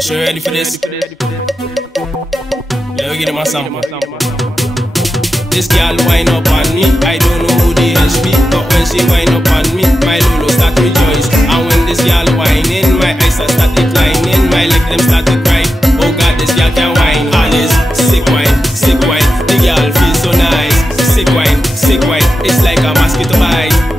Sure ready for this? Let me get a sample. This girl wind up on me, I don't know who the she But when she wind up on me,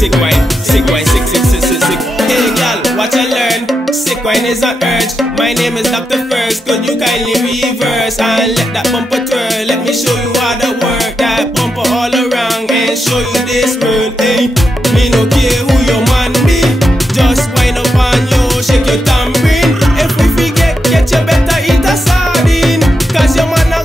Sick wine, sick wine, sick, sick, sick, sick, sick Hey girl, watch and learn Sick wine is an urge. My name is Dr. First. Could you kindly reverse and let that bumper twirl? Let me show you how to work that bumper all around and show you this world. Hey, me no care who your man be. Just wind up on you, shake your tambourine. If we forget, get you better eat a sardine. Cause your man a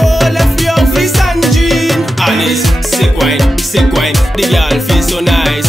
go left you his sandrine. And it's sick wine, sick wine. The girl feel so nice.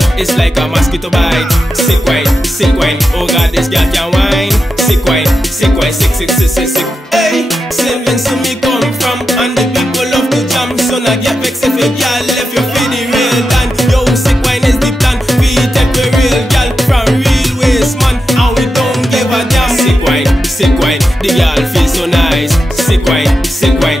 It's like a mosquito bite. Sick wine, sick wine. Oh God, this girl can wine. Sick wine, sick wine, sick, sick, sick, sick, sick. Hey, Sylvans to me come from, and the people love to jam. So now get vexed if your girl left you for the real dan. Yo, sick wine is the plan. We take the real girl from real waste man, and we don't give a damn. Sick wine, sick wine. The girl feel so nice. Sick wine, sick wine.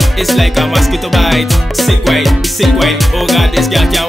It's like a mosquito bite. Sick wine, sick wine. Oh God, this girl can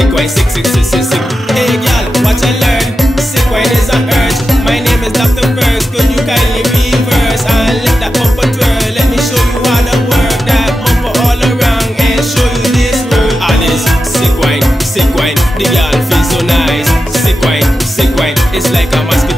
sick wine, sick, sick, sick, sick, sick. Hey girl, watch and learn. Sick wine is an urge. My name is Dr. First. Could you kindly reverse and let that bumper twirl? Let me show you how to work that bumper all around and show you this world. It's sick wine, sick wine. The girl feels so nice. Sick wine, sick wine. It's like a mosquito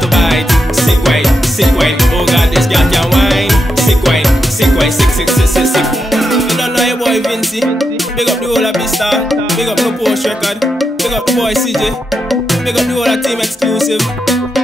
your boy Vincy. Big up the whole of B-Star. Big up no post record. Big up the boy CJ. Big up the whole of team exclusive.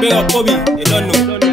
Big up Bobby. You don't know.